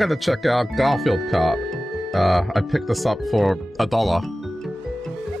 gonna check out Garfield Kart. Uh, I picked this up for a dollar.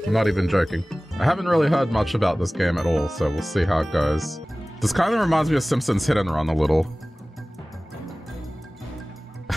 I'm not even joking. I haven't really heard much about this game at all, so we'll see how it goes. This kind of reminds me of Simpsons Hit and Run a little.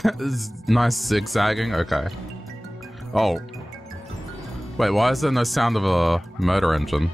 nice zigzagging, okay. Oh. Wait, why is there no sound of a motor engine?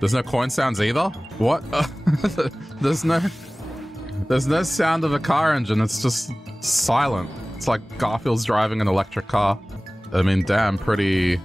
There's no coin sounds either? What? there's no... There's no sound of a car engine, it's just silent. It's like Garfield's driving an electric car. I mean, damn, pretty...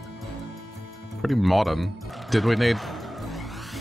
Pretty modern. Did we need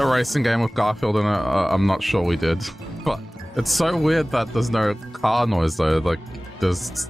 a racing game with Garfield in it? Uh, I'm not sure we did. But it's so weird that there's no car noise though. Like, there's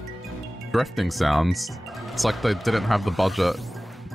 drifting sounds. It's like they didn't have the budget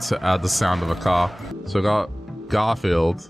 to add the sound of a car. So we got Garfield.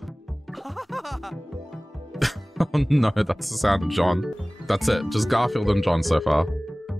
oh no, that's the sound of Jon. That's it, just Garfield and Jon so far.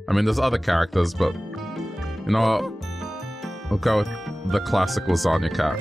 I mean, there's other characters, but you know what? We'll go with the classic lasagna cat.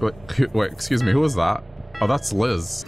Wait, wait, excuse me, who was that? Oh, that's Liz.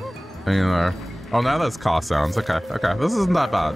You know. Oh, now there's car sounds. Okay, okay, this isn't that bad.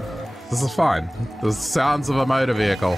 This is fine. The sounds of a motor vehicle.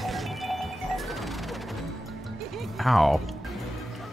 Ow.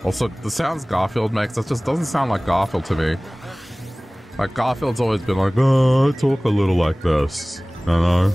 Also, the sounds Garfield makes, that just doesn't sound like Garfield to me. Like, Garfield's always been like, oh, I talk a little like this. You know?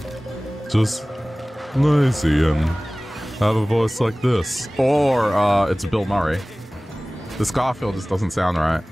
Just lazy and have a voice like this. Or, uh, it's Bill Murray. This Garfield just doesn't sound right.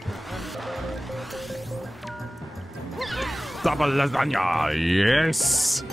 Double lasagna, yes!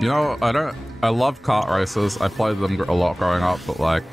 You know, I don't... I love kart races. I played them a lot growing up, but like...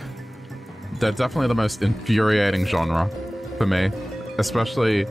They're definitely the most infuriating genre for me. Especially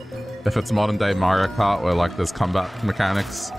if it's modern day Mario Kart where like there's combat mechanics.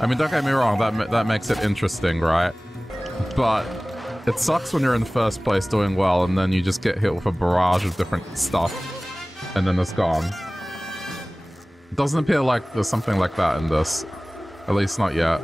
I mean, don't get me wrong, that, that makes it interesting, right? But it sucks when you're in the first place doing well and then you just get hit with a barrage of different stuff and then it's gone. It doesn't appear like there's something like that in this. At least not yet.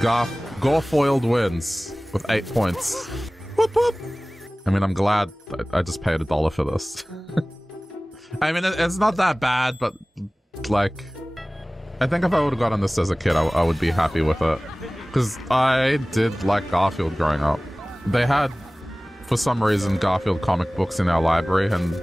Gar Gorfoiled wins with eight points. Whoop whoop! I mean, I'm glad I, I just paid a dollar for this. I mean, it's not that bad, but like, I think if I would have gotten this as a kid, I, I would be happy with it. Because I did like Garfield growing up. They had, for some reason, Garfield comic books in our library, and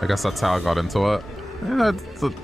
I guess that's how I got into it. Yeah,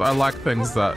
I like things that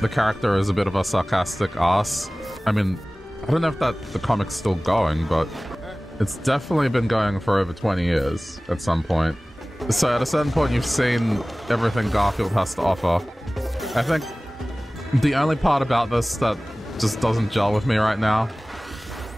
the character is a bit of a sarcastic ass. I mean, I don't know if that the comic's still going, but it's definitely been going for over 20 years at some point. So at a certain point, you've seen everything Garfield has to offer. I think the only part about this that just doesn't gel with me right now,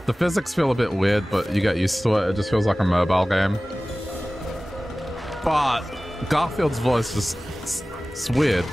the physics feel a bit weird, but you get used to it. It just feels like a mobile game. But Garfield's voice just it's weird.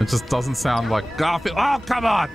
It just doesn't sound like Garfield. Oh, come on!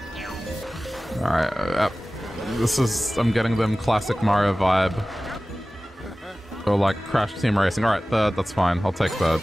Alright, uh, this is... I'm getting them classic Mario vibe. Or like Crash Team Racing. Alright, third, that's fine. I'll take third.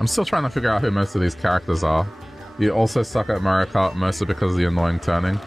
I'm still trying to figure out who most of these characters are. You also suck at Mario Kart mostly because of the annoying turning.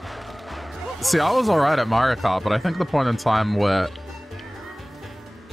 See, I was alright at Mario Kart, but I think the point in time where...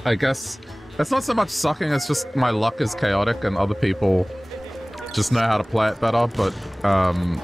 I guess... It's not so much sucking, it's just my luck is chaotic and other people just know how to play it better, but um,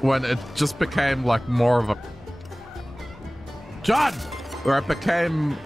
when it just became like more of a John, where it became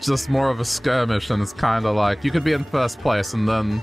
just more of a skirmish, and it's kind of like you could be in first place and then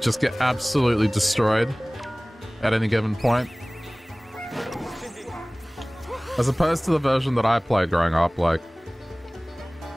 just get absolutely destroyed at any given point. As opposed to the version that I played growing up, like,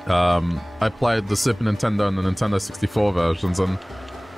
um, I played the Super Nintendo and the Nintendo 64 versions, and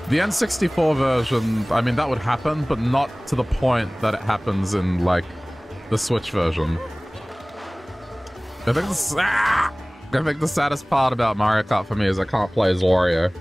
the N64 version, I mean, that would happen, but not to the point that it happens in, like, the Switch version. I think the, ah! I think the saddest part about Mario Kart for me is I can't play as Wario.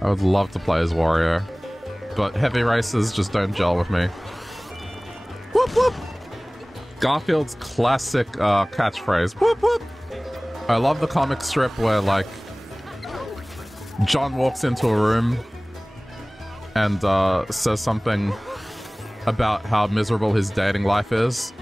I would love to play as Wario. But heavy races just don't gel with me. Whoop whoop! Garfield's classic uh, catchphrase. Whoop whoop! I love the comic strip where, like, Jon walks into a room and uh, says something about how miserable his dating life is.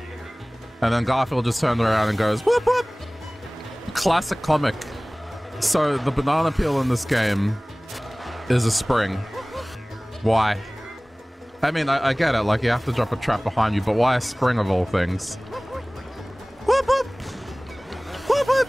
And then Garfield just turns around and goes, whoop whoop! Classic comic. So the banana peel in this game is a spring. Why? I mean, I, I, get it. Like, you have to drop a trap behind you, but why a spring of all things? Whoop, whoop. Whoop.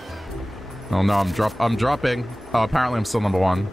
Oh, no, I'm drop. I'm dropping. Oh, apparently I'm still number one.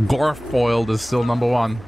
Gorfoiled is still number one.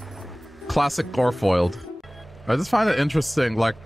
Classic Gorfoiled. I just find it interesting, like,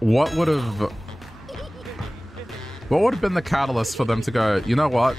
what would have... What would have been the catalyst for them to go, you know what?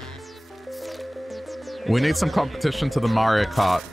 We need some competition to the Mario Kart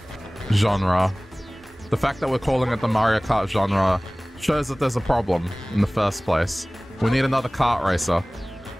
genre. The fact that we're calling it the Mario Kart genre shows that there's a problem in the first place. We need another kart racer.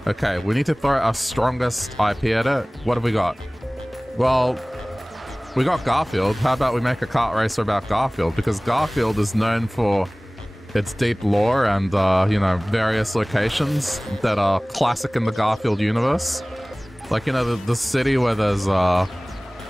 Okay, we need to throw our strongest IP at it. What have we got? Well, we got Garfield. How about we make a kart racer about Garfield? Because Garfield is known for its deep lore and, uh, you know, various locations that are classic in the Garfield universe. Like, you know, the, the city where there's uh,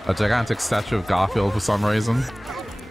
a gigantic statue of Garfield for some reason.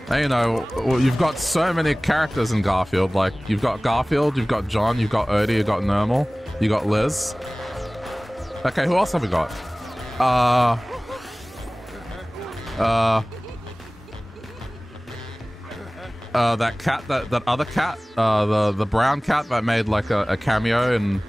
And, you know, you've got so many characters in Garfield. Like, you've got Garfield, you've got Jon, you've got Odie, you've got Nermal, you got Liz. Okay, who else have we got? Uh... Uh... Uh, that cat, that, that other cat, uh, the, the brown cat that made like a, a cameo in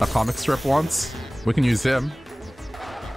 a comic strip once. We can use him.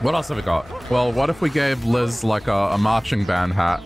What else have we got? Well, what if we gave Liz like a, a marching band hat?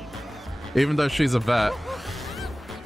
Even though she's a vet,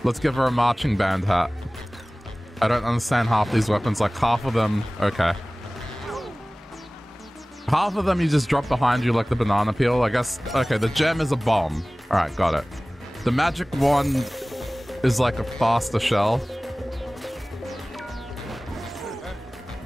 let's give her a marching band hat. I don't understand half these weapons. Like half of them, okay. Half of them you just drop behind you like the banana peel. I guess, okay, the gem is a bomb. All right, got it. The magic one is like a faster shell.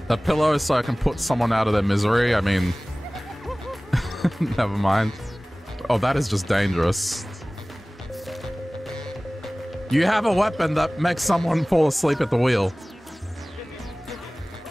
A pillow so I can put someone out of their misery. I mean, never mind. Oh, that is just dangerous. You have a weapon that makes someone fall asleep at the wheel.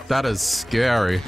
That is scary.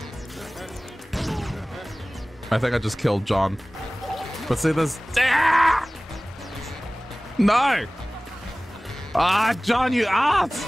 I think I just killed Jon. But see, there's... Ah! No! Ah, Jon, you ass!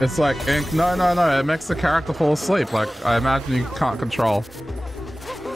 It's like, ink. No, no, no. It makes the character fall asleep. Like, I imagine you can't control.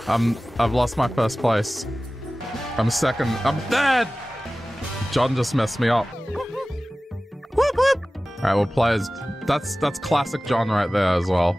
I'm, I've lost my first place. I'm second. I'm dead! Jon just messed me up. Whoop, whoop. All right, well, players. That's that's classic Jon right there as well.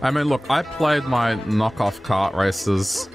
I mean, look, I played my knockoff kart races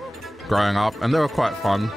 growing up, and they were quite fun.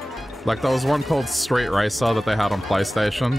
Like, there was one called Street Racer that they had on PlayStation.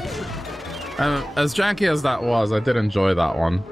And as janky as that was, I did enjoy that one.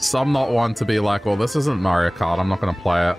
So I'm not one to be like, well, this isn't Mario Kart, I'm not going to play it.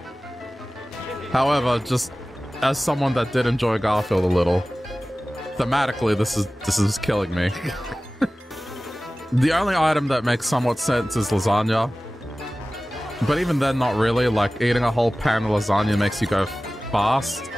However, just as someone that did enjoy Garfield a little, thematically, this is this is killing me. the only item that makes somewhat sense is lasagna. But even then, not really. Like, eating a whole pan of lasagna makes you go fast.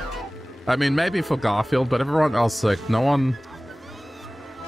I mean, maybe for Garfield, but everyone else, like, no one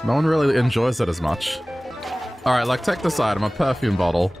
no one really enjoys it as much. Alright, like take this item, a perfume bottle.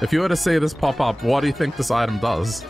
If you were to see this pop up, what do you think this item does?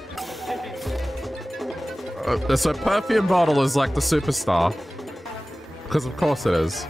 Uh, so perfume bottle is like the superstar. Because of course it is.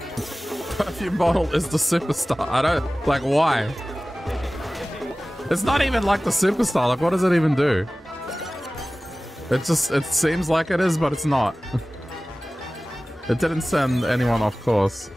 perfume bottle is the superstar. I don't... Like, why? It's not even like the superstar. Like, what does it even do? It just... It seems like it is, but it's not. it didn't send anyone off course.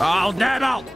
Oh, damn it!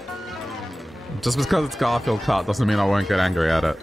Just because it's Garfield Kart doesn't mean I won't get angry at it.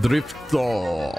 Drifter.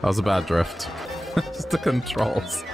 That was a bad drift. Just the controls.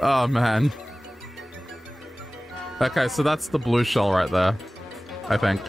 Oh, man. Okay, so that's the blue shell right there. I think.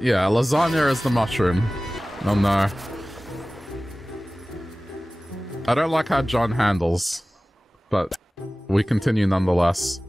Yeah, lasagna is the mushroom. Oh no. I don't like how Jon handles, but we continue nonetheless.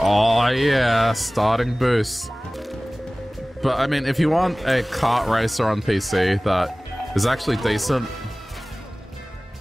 Oh yeah, starting boost. But I mean, if you want a kart racer on PC that is actually decent,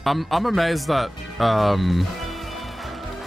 I'm I'm amazed that um,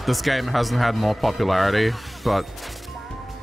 this game hasn't had more popularity. But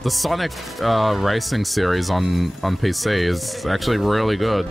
the Sonic uh, racing series on on PC is actually really good.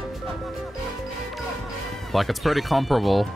Like it's pretty comparable.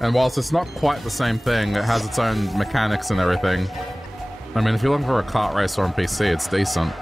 And whilst it's not quite the same thing, it has its own mechanics and everything. I mean, if you're looking for a kart racer on PC, it's decent.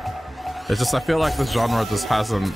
It's just, I feel like this genre just hasn't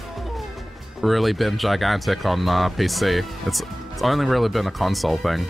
really been gigantic on uh, PC. It's, it's only really been a console thing.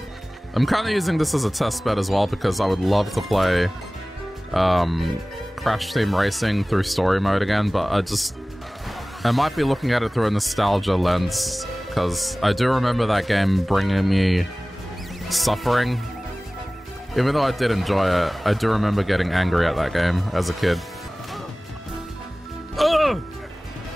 I'm kind of using this as a test bed as well because I would love to play um, Crash Team Racing through story mode again, but I just... I might be looking at it through a nostalgia lens, because I do remember that game bringing me suffering. Even though I did enjoy it, I do remember getting angry at that game as a kid. Ugh!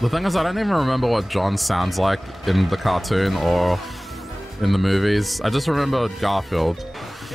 The thing is, I don't even remember what Jon sounds like in the cartoon or in the movies. I just remember Garfield.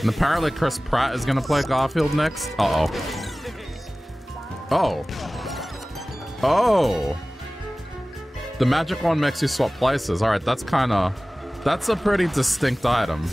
And apparently Chris Pratt is going to play Garfield next. Uh-oh. Oh. Oh. The magic wand makes you swap places. All right, that's kind of... That's a pretty distinct item.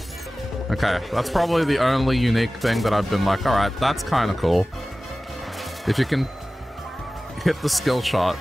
Okay, that's probably the only unique thing that I've been like, all right, that's kind of cool. If you can hit the skill shot,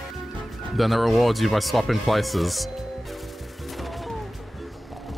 then it rewards you by swapping places.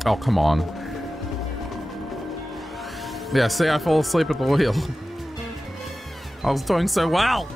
Oh, come on. Yeah, see, I fall asleep at the wheel. I was doing so well!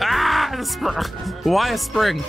ah! Why a spring?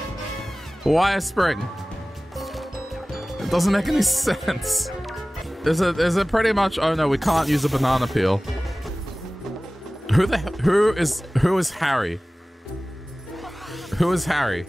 Why a spring? It doesn't make any sense. Is it is it pretty much oh no we can't use a banana peel. Who the who is who is Harry? Who is Harry?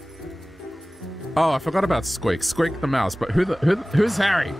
Oh, I forgot about Squeak. Squeak the mouse. But who the who who's Harry?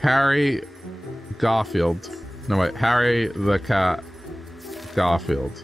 Harry Garfield. No wait, Harry the cat Garfield.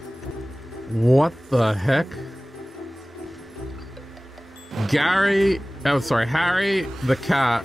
What the heck? Gary, oh sorry, Harry the cat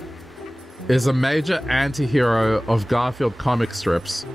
is a major anti-hero of Garfield comic strips.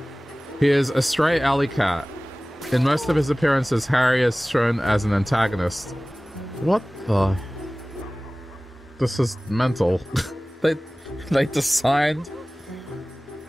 He is a stray alley cat. In most of his appearances, Harry is shown as an antagonist. What the? This is mental. they they designed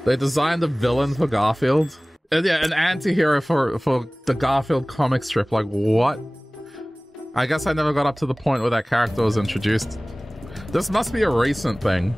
they designed a villain for Garfield. And yeah, an anti-hero for for the Garfield comic strip. Like what? I guess I never got up to the point where that character was introduced. This must be a recent thing.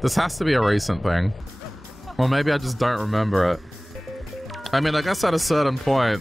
This has to be a recent thing. Or maybe I just don't remember it. I mean, I guess at a certain point,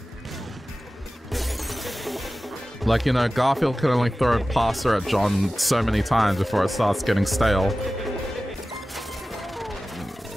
like, you know, Garfield can only throw a passer at Jon so many times before it starts getting stale.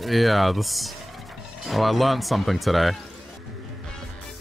Yeah, this... Oh, I learned something today.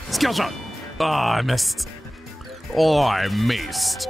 Skill shot! Oh, I missed. Oh, I missed.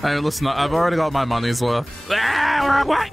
Hey, listen, I've already got my money's worth. Ah, wrong way!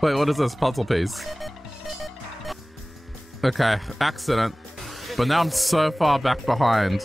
Wait, what is this puzzle piece? Okay, accident. But now I'm so far back behind.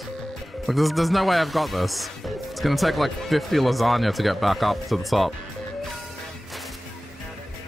Like, there's, there's no way I've got this. It's gonna take like 50 lasagna to get back up to the top.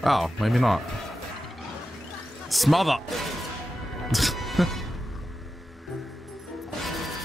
Oh, maybe not. Smother!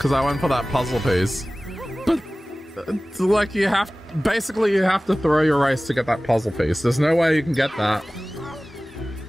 Because I went for that puzzle piece. But, uh, like, you have... Basically, you have to throw your race to get that puzzle piece. There's no way you can get that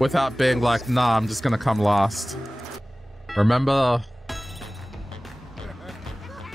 without being like, nah, I'm just gonna come last. Remember...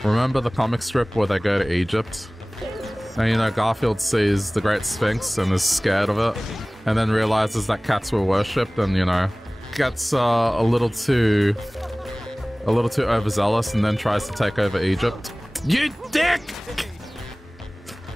Remember the comic strip where they go to Egypt? And you know, Garfield sees the Great Sphinx and is scared of it. And then realizes that cats were worshipped and, you know, gets uh, a little too... A little too overzealous and then tries to take over Egypt. You dick!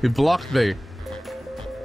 He blocked me.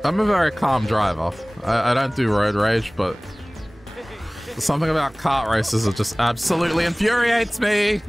I'm a very calm driver. I, I don't do road rage, but Something about kart races that just absolutely infuriates me.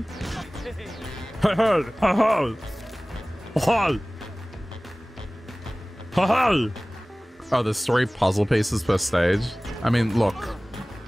oh, there's three puzzle pieces per stage. I mean, look,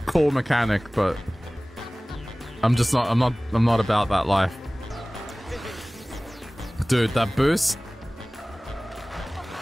cool mechanic, but I'm just not, I'm not, I'm not about that life. Dude, that boost,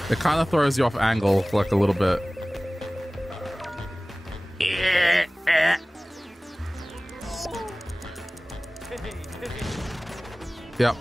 it kind of throws you off angle like a little bit. Yep.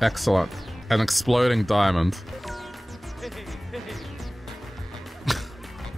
Excellent. An exploding diamond.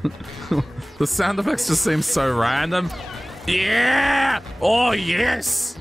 the sound effects just seem so random. Yeah! Oh, yes!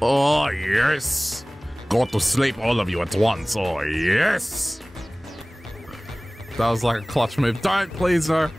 Oh, yes! Go to sleep, all of you at once. Oh, yes! That was like a clutch move. Don't, please, no.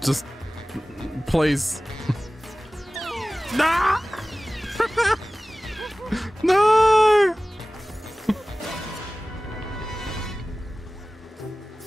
Just, please. nah! no!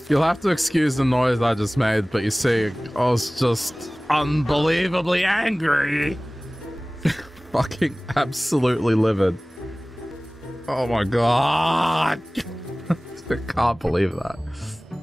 You'll have to excuse the noise I just made, but you see, I was just unbelievably angry. Fucking absolutely livid. Oh my god. I can't believe that.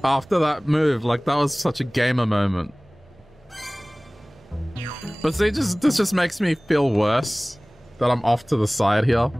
After that move, like that was such a gamer moment. But see, just this just makes me feel worse that I'm off to the side here.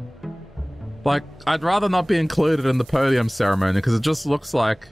Like, I'd rather not be included in the podium ceremony because it just looks like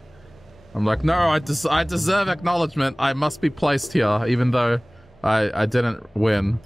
I'm like, no, I, des I deserve acknowledgement. I must be placed here, even though I, I didn't win.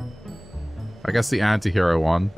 I guess the anti-hero won.